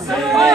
Sim.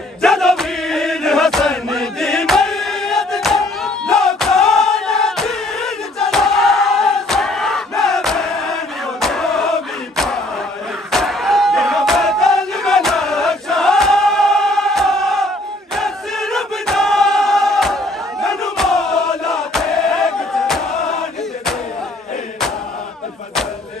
बदिले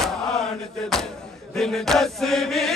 जान दसे में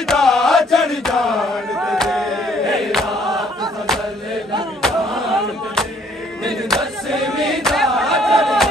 दिल द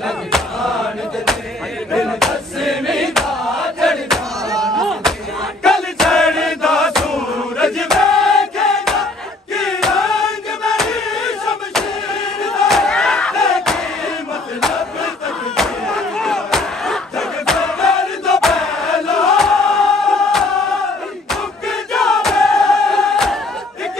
love you.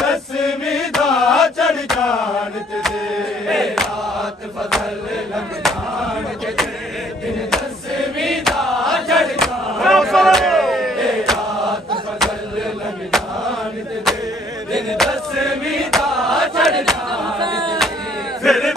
دسمي دانت لڳي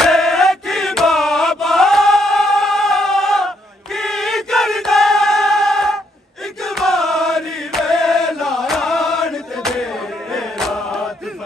داني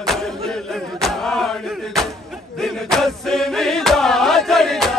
दिल ਲੈ ਜਾਣ ਦੇ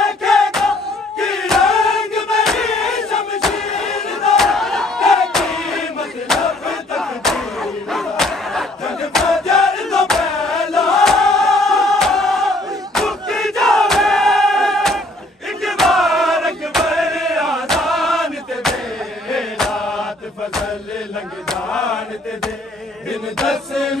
دسم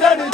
جڏي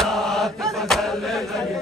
رات پدل لڳي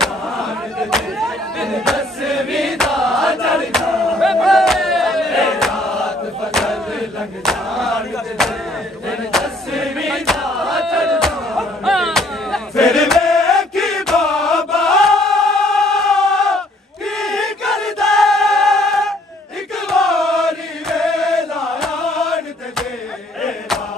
دسوي دا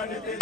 जलचानदल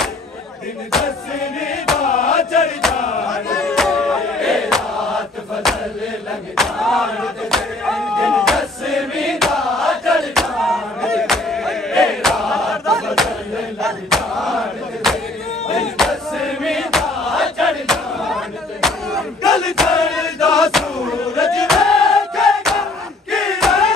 दिल जस्ीदा जलचान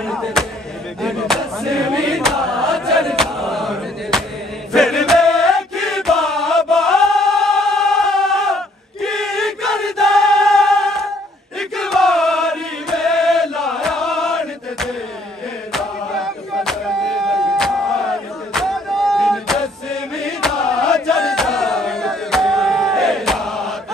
ಮಾಡಿರುತ್ತೇವೆ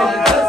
ਦਿਨ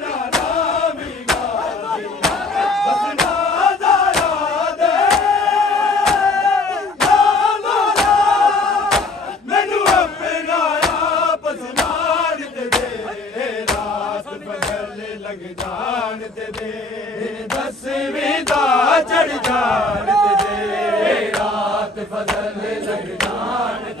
تن دانت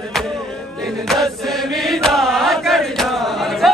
تي دن 10 وي دا